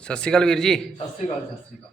ਸਤਿ ਸ਼੍ਰੀ ਅਕਾਲ ਵੀਰ ਜੀ। ਸਤਿ ਸ੍ਰੀ ਅਕਾਲ ਸਤਿ ਸ੍ਰੀ ਅਕਾਲ।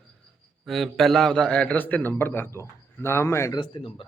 ਅਹ ਪਹਿਲਾਂ ਆਪਦਾ ਐਡਰੈਸ ਤੇ ਨੰਬਰ ਦੱਸ ਦਿਓ। ਨਾਮ ਐਡਰੈਸ ਤੇ ਨੰਬਰ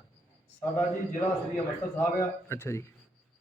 ਸਾਡਾ ਜੀ ਜ਼ਿਲ੍ਹਾ ਸ੍ਰੀ ਅੰਮ੍ਰਿਤਸਰ ਸਾਹਿਬ ਆ। ਅੱਛਾ ਜੀ।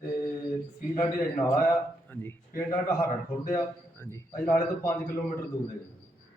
ਤੇ ਤਹਿਸੀਲ ਸਾਡੀ ਅਜਨਾਲਾ ਆ। ਹਾਂਜੀ। ਪਿੰਡ ਸਾਡਾ ਹਰੜ ਖੁਰਦ ਆ। ਹਾਂਜੀ। ਅਜਨਾਲੇ ਤੋਂ 5 ਕਿਲੋਮੀਟਰ ਦੂਰ ਹੈ ਜੀ।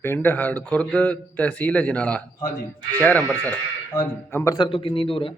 ਪਿੰਡ ਹਰੜ ਖੁਰਦ ਤਹਿਸੀਲ ਅਜਨਾਲਾ। ਹਾਂਜੀ। ਸ਼ਹਿਰ ਅੰਮ੍ਰਿਤਸਰ। ਹਾਂਜੀ। ਅੰਮ੍ਰਿਤਸਰ ਤੋਂ ਕਿੰਨੀ ਦੂਰ ਆ?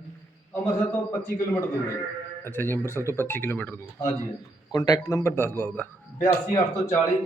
ਅੰਮ੍ਰਿਤਸਰ ਤੋਂ 25 ਕਿਲੋਮੀਟਰ ਦੂਰ ਹੈ ਜੀ। ਅੱਛਾ ਜੀ ਅੰਮ੍ਰਿਤਸਰ ਤੋਂ 25 ਕਿਲੋਮੀਟਰ ਦੂਰ। ਹਾਂਜੀ ਕੰਟੈਕਟ ਨੰਬਰ ਦੱਸ ਦਿਓ ਆਪਦਾ। 82840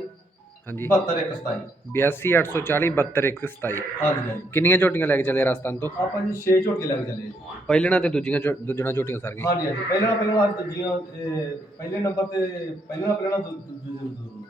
ਹਾਂਜੀ। 72127 8284 72127 ਹਾਂਜੀ ਹਾਂਜੀ। ਕਿੰਨੀਆਂ ਝੋਟੀਆਂ ਲੈ ਕੇ ਚੱਲੇ ਰਾਜਸਥਾਨ ਤੋਂ? ਆਪਾਂ ਜੀ 6 ਝੋਟੇ ਲੈ ਕੇ ਚੱਲੇ। ਜੀ। ਪਹਿਲਣਾ ਤੇ ਦੂਜੀਆਂ ਝੋ- ਦੂਜਣਾ ਝੋਟੀਆਂ ਸਰ ਗਈ ਹਾਂਜੀ ਹਾਂਜੀ। ਪਹਿਲਾਂ ਪਹਿਲਾਂ ਦੂਜੀਆਂ ਇਹ ਪਹਿਲੇ ਨੰਬਰ ਤੇ ਪਹਿਲਾਂ ਪਹਿਲਾਂ ਦੂ- ਦੂ- ਦੂ- ਦੂ-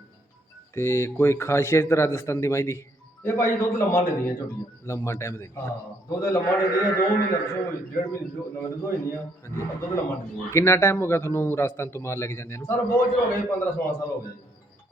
ਤੇ ਕੋਈ ਖਾਸੀਅਤ ਰਾਜਸਥਾਨ ਦੀ ਮਾਈ ਦੀ? ਇਹ ਭਾਈ ਦੁੱਧ ਲੰਮਾ ਦਿੰਦੀਆਂ ਝੋਟੀਆਂ ਲੰਮਾ ਟਾਈਮ ਦੇ। ਹਾਂ ਦੁੱਧ ਲੰਮਾ ਦਿੰਦੀਆਂ 2 ਮਹੀਨੇ ਤੋਂ ਡੇਢ ਮਹੀਨੇ ਤੋਂ ਨਵੇਂ ਦੁੱਧ ਹੋਈ ਨਹੀਂ ਆ ਹਾਂਜੀ। ਦੁੱਧ ਲੰਮਾ ਦਿੰਦੀਆਂ ਕਿੰਨਾ ਟਾਈਮ ਹੋ ਗਿਆ ਤੁਹਾਨੂੰ ਰਾਜਸਥਾਨ ਤੋਂ ਮਾਲ ਲੈ ਕੇ ਜਾਂਦੇ ਨੂੰ? ਸਰ ਬਹੁਤ ਚਿਰ ਹੋ ਗਏ 15 16 ਸਾਲ ਹੋ ਗਏ। ਜੀ।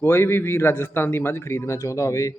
ਕੋਈ ਵੀ ਵੀਰ ਰਾਜਸਥਾਨ ਦੀ ਮੱਝ ਖਰੀਦਣਾ ਚਾਹੁੰਦਾ ਹੋਵੇ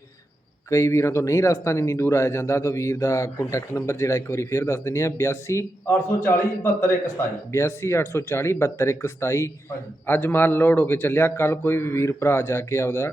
ਕਈ ਵੀਰਾਂ ਤੋਂ ਨਹੀਂ ਰਾਜਸਥਾਨ ਇੰਨੀ ਦੂਰ ਆਇਆ ਜਾਂਦਾ ਤਾਂ ਵੀਰ ਦਾ ਕੰਟੈਕਟ ਨੰਬਰ ਜਿਹੜਾ ਇੱਕ ਵਾਰੀ ਫੇਰ ਦੱਸ ਦਿੰਦੇ ਆ 82 840 72127 82840 72127 ਹਾਂਜੀ। ਅੱਜ ਮਾਲ ਲੋਡ ਹੋ ਕੇ ਚੱਲਿਆ ਕੱਲ ਕੋਈ ਵੀ ਵੀਰ ਭਰਾ ਜਾ ਕੇ ਆਪਦਾ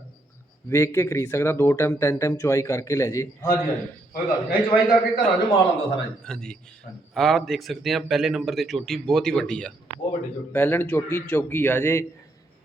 ਵੇਖ ਕੇ ਖਰੀਦ ਸਕਦਾ ਦੋ ਟਾਈਮ ਤਿੰਨ ਟਾਈਮ ਚੁਆਈ ਕਰਕੇ ਲੈ ਜੇ। ਹਾਂਜੀ ਹਾਂਜੀ। ਕੋਈ ਗੱਲ ਨਹੀਂ ਅਸੀਂ ਚਵਾਈ ਕਰਕੇ ਘਰਾਂ 'ਚੋਂ ਮਾਲ ਆਉਂਦਾ ਸਾਰਾ ਜੀ। ਹਾਂਜੀ। ਹਾਂਜੀ। ਆਹ ਦੇਖ ਸਕਦੇ ਆ ਪਹਿਲੇ ਨੰਬਰ ਤੇ ਚੋਟੀ ਬਹੁਤ ਹੀ ਵੱਡੀ ਆ। ਬਹੁਤ ਵੱਡੀ ਝੋਟੀ ਪਹਿਲਣ ਚੋਟੀ ਚੌਗੀ ਆ ਜੇ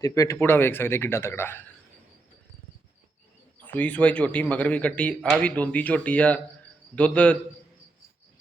ਤੇ ਪਿੱਠ ਪੂੜਾ ਵੇਖ ਸਕਦੇ ਕਿੱਡਾ ਤਕੜਾ। ਸੂਈ ਸਵਾਈ ਝੋਟੀ ਮਗਰ ਵੀ ਕੱਟੀ ਆ ਵੀ ਦੋਂਦੀ ਝੋਟੀ ਆ। ਦੁੱਧ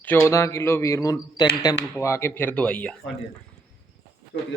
14 ਕਿਲੋ ਵੀਰ ਨੂੰ ਤਿੰਨ ਟਾਈਮ ਪਵਾ ਕੇ ਫਿਰ ਦਵਾਈ ਆ। ਹਾਂਜੀ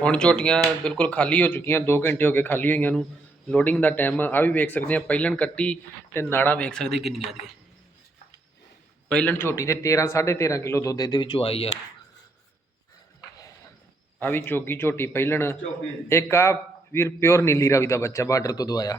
ਹੁਣ ਝੋਟੀਆਂ ਬਿਲਕੁਲ ਖਾਲੀ ਹੋ ਚੁੱਕੀਆਂ 2 ਘੰਟੇ ਹੋ ਗਏ ਖਾਲੀ ਹੋਈਆਂ ਨੂੰ। ਲੋਡਿੰਗ ਦਾ ਟਾਈਮ ਆ ਵੀ ਵੇਖ ਸਕਦੇ ਆ ਪਹਿਲਣ ਕੱਟੀ ਤੇ ਨਾੜਾਂ ਵੇਖ ਸਕਦੇ ਕਿੰਨੀਆਂ ਦੀਆਂ। ਪਹਿਲਣ ਝੋਟੀ ਤੇ 13 13.5 ਕਿਲੋ ਦੁੱਧ ਇਹਦੇ ਵਿੱਚੋਂ ਆਈ ਆ। ਆ ਵੀ ਚੋਗੀ ਝੋਟੀ ਪਹਿਲਣ। ਇੱਕ ਆ ਵੀਰ ਪਿਓਰ ਨੀਲੀ ਰਾਵੀ ਦਾ ਬੱਚਾ ਬਾਰਡਰ ਤੋਂ ਦਵਾਇਆ।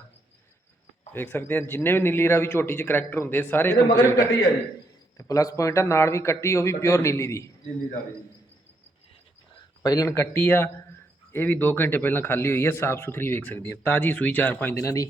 ਦੇਖ ਸਕਦੇ ਆ ਜਿੰਨੇ ਵੀ ਨੀਲੀ ਰਾਵੀ ਝੋਟੀ 'ਚ ਕਰੈਕਟਰ ਹੁੰਦੇ ਸਾਰੇ ਇਹਦੇ ਮਗਰ ਵੀ complete ਆ। ਕੱਟੀ ਆ ਜੀ। ਤੇ ਪਲੱਸ ਪੁਆਇੰਟ ਆ ਨਾਲ ਵੀ ਕੱਟੀ ਉਹ ਵੀ ਪਿਓਰ ਨੀਲੀ ਦੀ। ਵੀ ਪਹਿਲਣ ਕੱਟੀ ਆ ਇਹ ਵੀ 2 ਘੰਟੇ ਪਹਿਲਾਂ ਖਾਲੀ ਹੋਈ ਹੈ ਸਾਫ਼ ਸੁਥਰੀ ਵੇਖ ਸਕਦੀ ਹੈ ਤਾਜੀ ਸੂਈ 4-5 ਦਿਨਾਂ ਦੀ।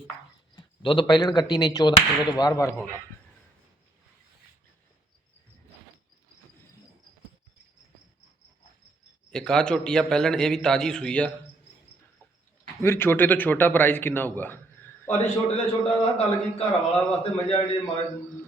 ਦੁੱਧ ਪਹਿਲਣ ਕੱਟੀ ਨੇ 14 ਕਿਲੋ ਤੋਂ ਬਾਹਰ-ਬਾਹਰ ਹੋਣਾ। ਇੱਕ ਆ ਝੋਟੀ ਆ ਪਹਿਲਣ ਇਹ ਵੀ ਤਾਜੀ ਸੂਈ ਆ। ਵੀਰ ਛੋਟੇ ਤੋਂ ਛੋਟਾ ਪ੍ਰਾਈਸ ਕਿੰਨਾ ਹੋਊਗਾ? ਪਰ ਇਹ ਛੋਟੇ ਦਾ ਛੋਟਾ ਦਾ ਗੱਲ ਕੀ ਘਰ ਵਾਲਾ ਵਾਸਤੇ ਮੱਝਾਂ ਜਿਹੜੇ ਮ-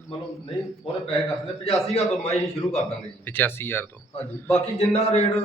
ਮਤਲਬ ਨਹੀਂ ਬਹੁਤੇ ਪੈਸੇ ਕਰ ਸਕਦੇ 85000 ਤੋਂ ਮੈਂ ਹੀ ਸ਼ੁਰੂ ਕਰ ਦਾਂਗੇ ਜੀ। 85000 ਤੋਂ। ਹਾਂਜੀ ਬਾਕੀ ਜਿੰਨਾ ਰੇਟ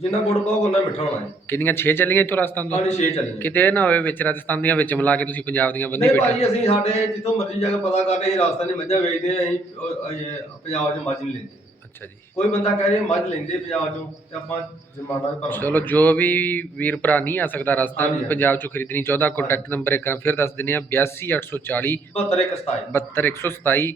ਜਿੰਨਾ ਗੁੜ ਪਾਓ ਉਹਨਾਂ ਮਿੱਠਾ ਹੋਣਾ ਹੈ ਕਿੰਨੀਆਂ 6 ਚੱਲੀਆਂ ਇੱਥੋਂ ਰਾਜਸਥਾਨ ਤੋਂ? ਸਾਡੀ 6 ਚੱਲੀ ਕਿਤੇ ਇਹ ਨਾ ਹੋਵੇ ਵਿੱਚ ਰਾਜਸਥਾਨ ਦੀਆਂ ਵਿੱਚ ਮਿਲਾ ਕੇ ਤੁਸੀਂ ਪੰਜਾਬ ਦੀਆਂ ਬੰਦੀ ਨਹੀਂ ਬੈਠੇ ਭਾਜੀ ਅਸੀਂ ਸਾਡੇ ਜਿੱਥੋਂ ਮਰਜ਼ੀ ਜਾ ਕੇ ਪਤਾ ਕਰਦੇ ਅਸੀਂ ਰਾਜਸਥਾਨੀ ਮੱਝਾਂ ਵੇਚਦੇ ਹਾਂ ਅਸੀਂ ਇਹ ਪੰਜਾਬ 'ਚ ਮੱਝ ਨਹੀਂ ਲੈਂਦੇ। ਅੱਛਾ ਜੀ। ਕੋਈ ਬੰਦਾ ਕਹੇ ਰਿਹਾ ਮੱਝ ਲੈਂਦੇ ਪੰਜਾਬ 'ਚੋਂ ਤੇ ਆਪਾਂ ਜਮਾਨਾ ਵੀ ਭਰਨਾ। ਚਲੋ ਜੋ ਵੀ ਵੀਰ ਭਰਾ ਨਹੀਂ ਆ ਸਕਦਾ ਹਾਂਜੀ, ਹਾਂਜੀ। ਪੰਜਾਬ ਚੋਂ ਖਰੀਦਣੀ ਚਾਹੁੰਦਾ ਕੰਟੈਕਟ ਨੰਬਰ ਇੱਕ ਵਾਰ ਫਿਰ ਦੱਸ ਦਿੰਦੇ ਆ 82840 72127 72127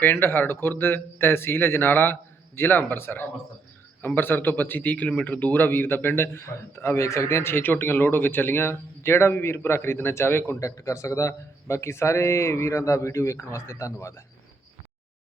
ਪਿੰਡ ਹਰੜ ਖੁਰਦ ਤਹਿਸੀਲ ਅਜਨਾਲਾ ਜ਼ਿਲ੍ਹਾ ਅੰਮ੍ਰਿਤਸਰ। ਅੰਮ੍ਰਿਤਸਰ। ਅੰਮ੍ਰਿਤਸਰ ਤੋਂ 25 30 ਕਿਲੋਮੀਟਰ ਦੂਰ ਆ ਵੀਰ ਦਾ ਪਿੰਡ। ਹਾਂਜੀ। ਆ ਵੇਖ ਸਕਦੇ ਆ 6 ਝੋਟੀਆਂ ਲੋਡ ਹੋ ਕੇ ਚੱਲੀਆਂ। ਜਿਹੜਾ ਵੀ ਵੀਰ ਭਰਾ ਖਰੀਦਣਾ ਚਾਹਵੇ ਕੰਟੈਕਟ ਕਰ ਸਕਦਾ। ਬਾਕੀ ਸਾਰੇ ਵੀਰਾਂ ਦਾ ਵੀਡੀਓ ਵੇਖਣ ਵਾਸਤੇ ਧੰਨਵਾਦ ਹੈ।